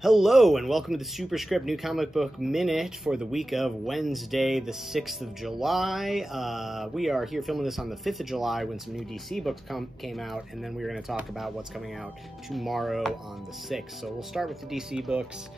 Hello, and welcome to the Superscript New Comic Book Minute for the week of Wednesday, the 6th of July. Uh, we are here filming this on the 5th of July when some new DC books come, came out, and then we're going to talk about what's coming out tomorrow on the 6th. So we'll start with the DC books.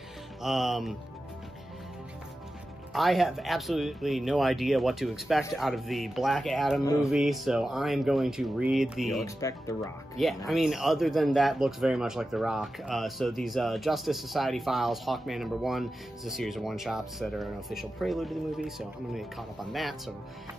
Um, I have absolutely no idea what to expect out of the Black Adam movie, so I'm going to read the. You'll expect The Rock. Yeah, I mean, other than that, looks very much like The Rock. Uh, so these uh, Justice Society files, Hawkman number one, is a series of one shots that are an official prelude to the movie. So I'm going to get caught up on that. So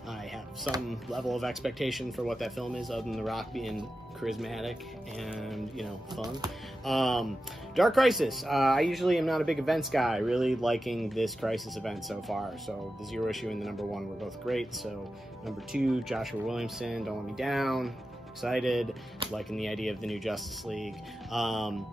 I have some level of expectation for what that film is, other than The Rock being charismatic and you know fun. Um, Dark Crisis. Uh, I usually am not a big events guy. Really liking this Crisis event so far. So the zero issue and the number one were both great. So number two, Joshua Williamson, Don't Let Me Down. Excited, liking the idea of the new Justice League. Um,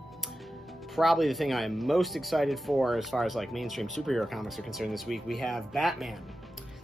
probably the thing I am most excited for, as far as like mainstream superhero comics are concerned, this week we have Batman.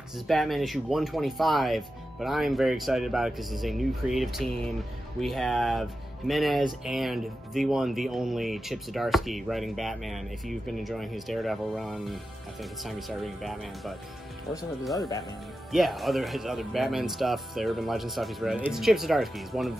This is Batman issue 125, but I am very excited about it because it's a new creative team. We have Menez and the one, the only Chip Zdarsky writing Batman. If you've been enjoying his Daredevil run, I think it's time you start reading Batman. But Or some of his other Batman. yeah, other his other Batman stuff, the Urban Legend stuff he's read. It's mm-hmm. Chip Zdarsky. He's one of,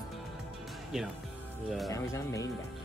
you know, the Now he's on main Batman.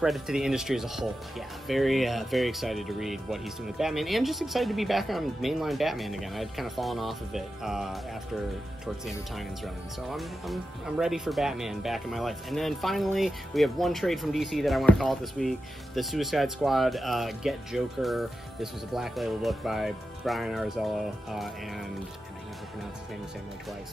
Credit to the industry as a whole. Yeah, very uh, very excited to read what he's doing with Batman, and just excited to be back on mainline Batman again. I'd kind of fallen off of it uh, after towards the end of Tynion's run, so I'm, I'm I'm ready for Batman back in my life. And then finally, we have one trade from DC that I want to call it this week: the Suicide Squad uh, Get Joker. This was a Black Label book by Brian Arzello, uh, and, and I never pronounce his name the same way twice,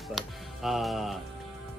but uh,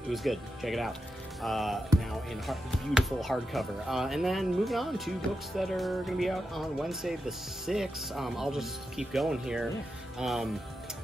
it was good. Check it out uh, now in har beautiful hardcover. Uh, and then moving on to books that are going to be out on Wednesday the 6th. Um, I'll just keep going here. Um,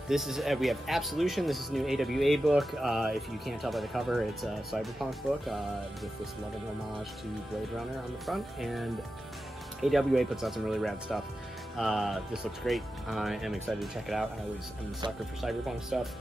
this is uh, we have Absolution. This is a new AWA book. Uh, if you can't tell by the cover, it's a cyberpunk book uh, with this loving homage to Blade Runner on the front. And AWA puts out some really rad stuff. Uh, this looks great. I am excited to check it out. I always am a sucker for cyberpunk stuff.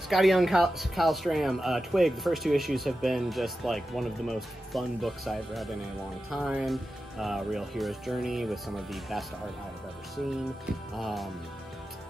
Skottie Young, Kyle, Kyle Strahm, uh, Twig. The first two issues have been just like one of the most fun books I've read in a long time. Uh, Real Hero's Journey with some of the best art I've ever seen. Um,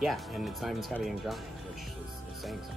yeah, and it's not even Skottie Young drawing, which is, is saying something.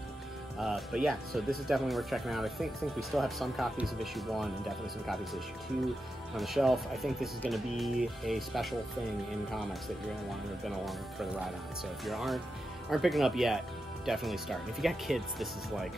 Uh, but yeah, so this is definitely worth checking out. I think think we still have some copies of issue one and definitely some copies of issue two on the shelf. I think this is going to be a special thing in comics that you're going to want to have been along for the ride on. So if you aren't aren't picking up yet, definitely start. And if you got kids, this is like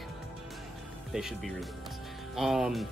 they should be reading this. Um,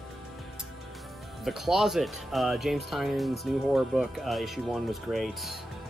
the Closet, uh, James Tynion's new horror book, uh, issue one was great.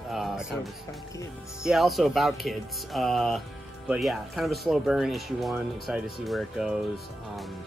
Uh, so kind of yeah, also about kids. Uh, but yeah, kind of a slow burn issue one. Excited to see where it goes. Um,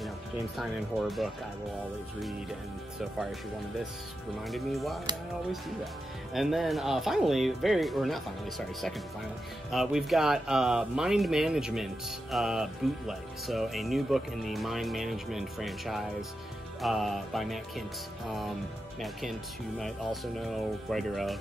you know, James Tynion horror book I will always read, and so far issue one of this reminded me why I always do that. And then uh, finally, very or not finally, sorry, second finally, uh, we've got uh, Mind Management uh, bootleg. So a new book in the Mind Management franchise uh, by Matt Kindt. Um, Matt who you might also know, writer of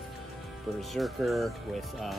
Berserker with uh,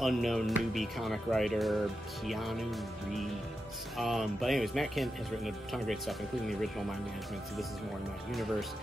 unknown newbie comic writer Keanu Reeves. Um, but anyways, Matt Kindt has written a ton of great stuff, including the original Mind Management. So this is more in that universe.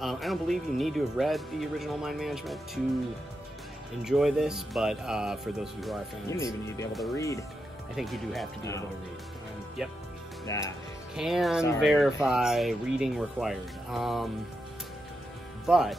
Um, I don't believe you need to have read the original Mind Management to enjoy this, but uh, for those of you who are fans, You don't even need to be able to read. I think you do have to be No. able to read. Um, yep, Nah. can Sorry. verify reading required. Um, but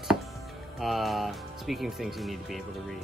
uh, speaking of things you need to be able to read,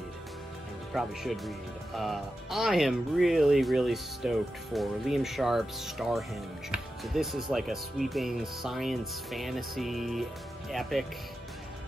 probably should read, uh, I am really, really stoked for Liam Sharp's Starhenge. So this is like a sweeping science fantasy epic.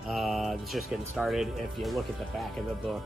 Uh, it's just getting started. If you look at the back of the book,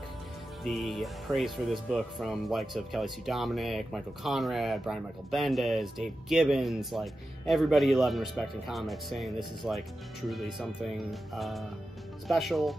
the praise for this book from likes of Kelly Sue DeConnick, Michael Conrad, Brian Michael Bendis, Dave Gibbons, like everybody you love and respect in comics, saying this is like truly something uh, special.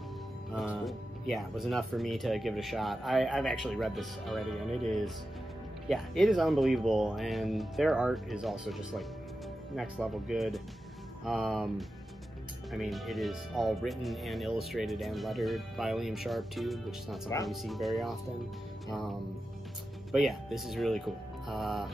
Uh, cool. Yeah, it was enough for me to give it a shot. I, I've actually read this already, and it is, yeah, it is unbelievable. And their art is also just like next level good. Um, I mean, it is all written and illustrated and lettered by Liam Sharp too, which is not something Wow. you see very often. Um, but yeah, this is really cool. Uh,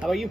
how about you?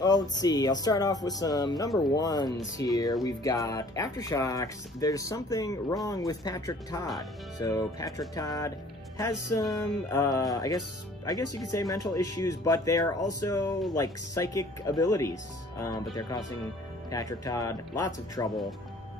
Well, let's see. I'll start off with some number ones here. We've got Aftershocks. There's something wrong with Patrick Todd. So Patrick Todd has some, uh, I guess, I guess you could say mental issues, but they're also like psychic abilities. Um, but they're causing Patrick Todd lots of trouble,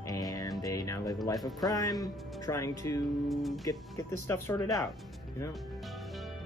and they now live a life of crime, trying to get get this stuff sorted out. You know.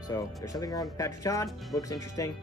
So there's something wrong with Patrick Todd. Looks interesting.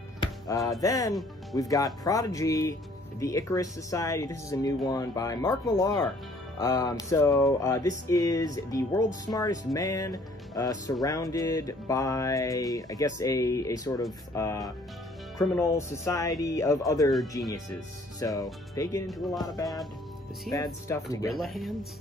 Uh, then we've got Prodigy, the Icarus Society. This is a new one by Mark Millar. Um, so uh, this is the world's smartest man, uh, surrounded by, I guess, a, a sort of uh, criminal society of other geniuses. So they get into a lot of bad, bad stuff. gorilla together. hands?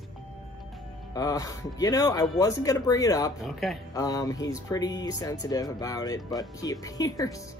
Uh, you know, I wasn't gonna bring it up. Okay. Um, he's pretty sensitive about it, but he appears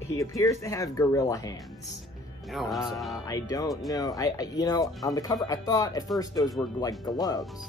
he appears to have gorilla hands. Now. Uh, I don't know. I, I you know on the cover I thought at first those were like gloves,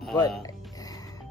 but Uh,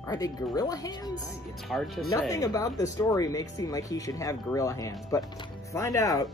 are they gorilla hands? it's hard to Nothing say. Nothing about the story makes seem like he should have gorilla hands, but find out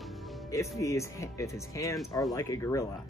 if he's if his hands are like a gorilla,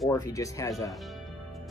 or if he just has a.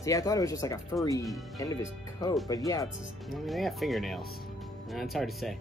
See, I thought it was just like a furry end of his coat, but yeah, it's. Just, I mean, they have fingernails. It's hard to say.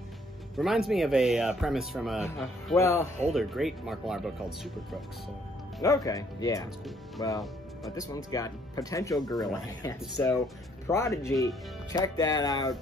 Reminds me of a uh, premise from a Uh, well, older, great Mark Millar book called Super Crooks. So okay, yeah. sounds cool. Well, but this one's got potential gorilla hands. So, Prodigy, check that out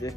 to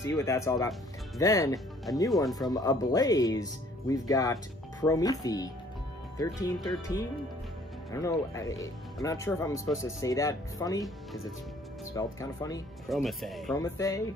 see what that's all about. Then, a new one from Ablaze. We've got Promethe 1313. I don't know. I, I'm not sure if I'm supposed to say that funny because it's spelled kind of funny. Promethe. Promethe.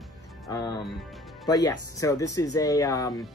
Um, but yes, so this is a um,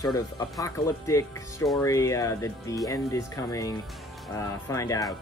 sort of apocalyptic story uh, that the end is coming. Uh, find out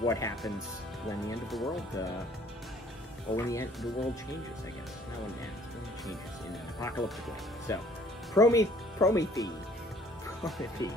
what happens when the end of the world, uh, or when the, end, the world changes, I guess. Not when it ends, when it changes in an apocalyptic way. So, Prometh Promethe. Promethe.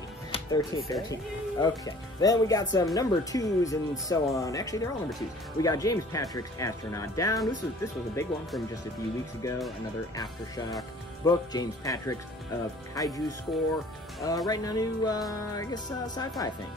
13, 13. Okay. Then we got some number twos and so on. Actually, they're all number twos. We got James Patrick's Astronaut Down. This was this was a big one from just a few weeks ago. Another aftershock book. James Patrick's of Kaiju score. Uh, writing a new, uh, I guess, uh, sci-fi thing.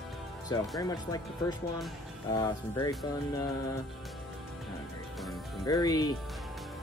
So very much like the first one. Uh, some very fun. Uh, not very fun. Some very.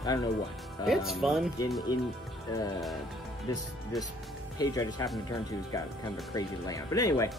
I don't know what. It's Um, fun. In in uh, this this page I just happened to turn to has got kind of a crazy layout. But anyway,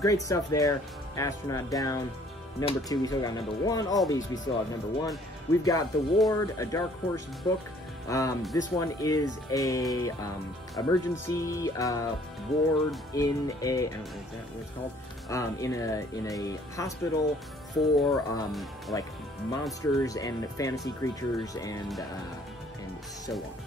great stuff there. Astronaut down. Number two, we still got number one. All these we still have number one. We've got The Ward, a Dark Horse book. Um, this one is a um, emergency uh, ward in a I don't know is that what it's called um, in a in a hospital for um, like monsters and fantasy creatures and uh, and so on.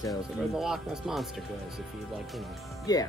So, where the Loch Ness monster goes, if you like, you know. yeah,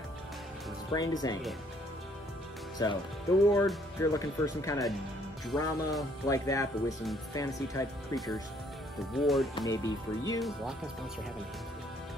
it's sprained his ankle. So, The Ward, if you're looking for some kind of drama like that, but with some fantasy type creatures, The Ward may be for you. Does Loch Ness monster have hands?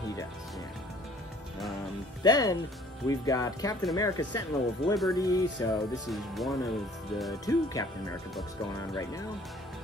He does, yeah. Um, then we've got Captain America Sentinel of Liberty. So this is one of the two Captain America books going on right now.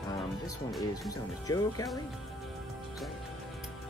Um, this one is who's on this? Joe Kelly? Sorry.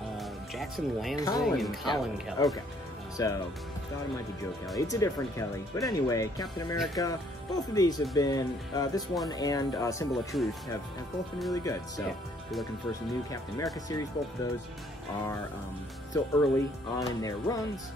Uh, Jackson Lanzing Collin and Collin Kelly. Okay. So thought it might be Joe Kelly. It's a different Kelly, but anyway, Captain America. both of these have been uh, this one and uh, Symbol of Truth have, have both been really good. So Yeah. if you're looking for some new Captain America series, both of those are um, still early on in their runs.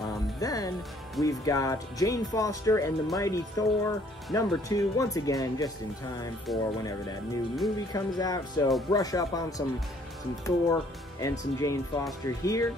Um, then we've got Jane Foster and the Mighty Thor, number two, once again, just in time for whenever that new movie comes out. So brush up on some some Thor and some Jane Foster here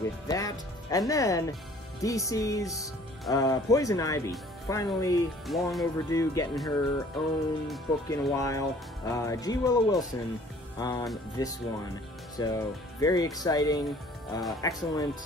with that. And then DC's uh, Poison Ivy. Finally, long overdue, getting her own book in a while. Uh, G. Willow Wilson on this one. So, very exciting. Uh, excellent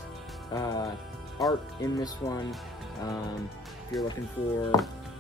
uh, art in this one. Um, if you're looking for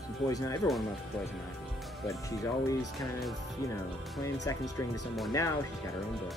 some Poison Ivy, everyone loves Poison Ivy. But she's always kind of, you know, playing second string to someone. Now she's got her own book.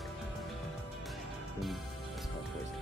And it's called Poison.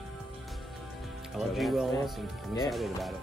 I love So G. Will. Wilson. I'm Yeah. excited about it.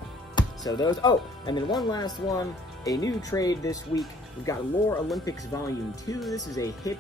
So those. Oh, and then one last one. A new trade this week. We've got Lore Olympus Volume Two. This is a hit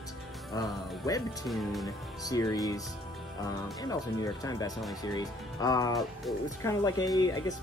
uh, webtoon series um, and also New York Times best-selling series. Uh, it's kind of like a, I guess,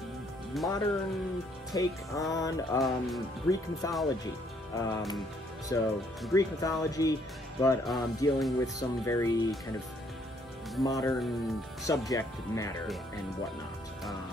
modern take on um, Greek mythology. Um, so Greek mythology, but um, dealing with some very kind of modern subject matter Yeah. and whatnot. Um,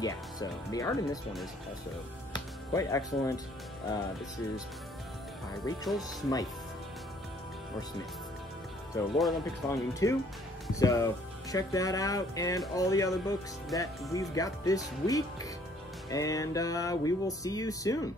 yeah, so the art in this one is also quite excellent. Uh, this is by Rachel Smythe or Smith. So Lore Olympus Volume Two. So check that out and all the other books that we've got this week. And uh, we will see you soon.